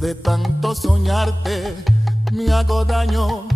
De tanto soñarte me hago daño,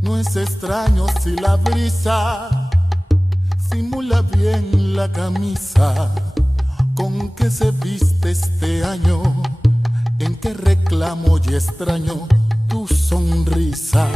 no es extraño si la brisa simula bien la camisa. Con que se viste este año, en que reclamo y extraño tu sonrisa.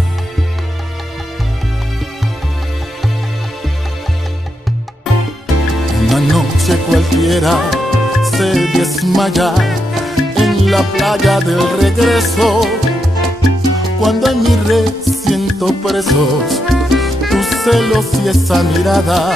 Una noche cualquiera se desmaya la playa del regreso, cuando en mi red siento presos tus celos y esa mirada,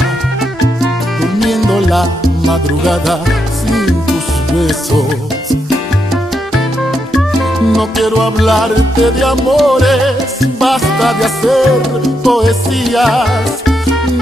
durmiendo la madrugada sin tus besos. No quiero hablarte de amores, basta de hacer poesías.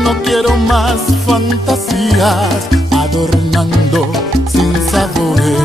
No quiero más fantasías adornando sin sabores.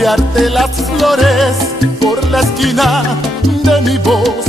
Cambiarte las flores por la esquina de mi voz.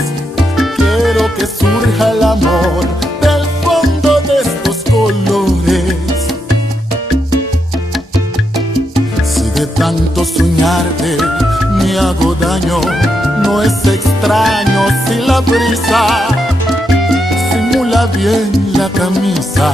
Quiero que surja el amor del fondo de estos colores. Si de tanto soñarte me hago daño, no es extraño si la brisa simula bien la camisa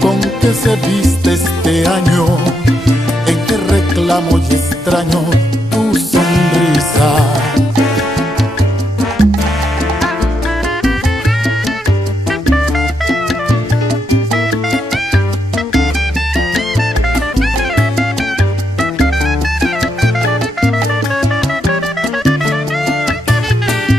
con que se viste este año, reclamo y extraño tu sonrisa.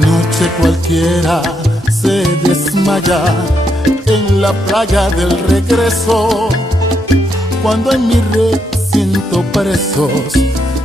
Noche cualquiera se desmaya la playa del regreso. Cuando en mi red siento presos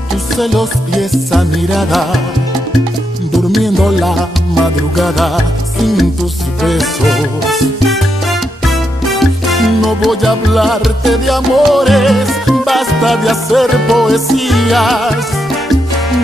tus celos y esa mirada, durmiendo la madrugada sin tus besos. No voy a hablarte de amores, basta de hacer poesías.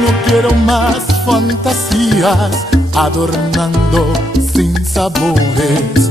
No quiero más fantasías adornando sin sabores.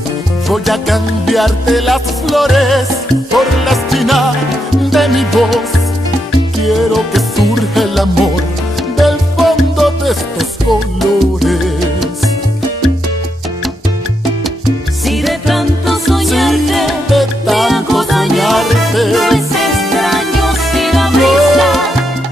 Voy a cambiarte las flores por la espina de mi voz. Quiero que surja el amor del fondo de estos colores. Si de tanto soñarte Si de tanto soñarte, no es extraño si la brisa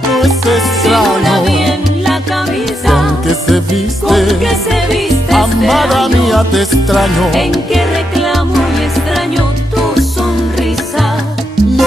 No, no es extraño bien la camisa con que se viste. con que se viste Te extraño. en que reclamo y extraño tu sonrisa. No,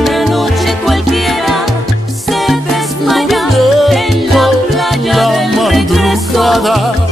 Una noche cualquiera se desmaya en la playa la del regreso madrugada,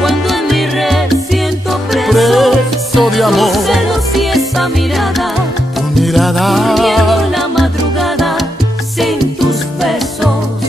cuando en mi red siento preso preso de tus amor, celos y esa mirada. tu mirada. La madrugada sin tus besos.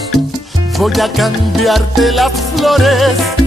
Voy a cambiarte las flores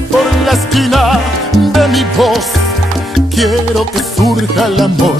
la esquina de mi voz. Quiero que surja el amor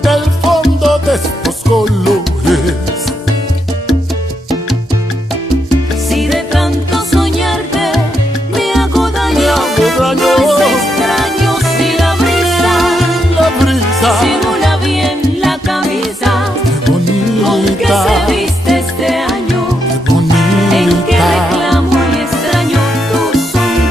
del fondo de estos colores.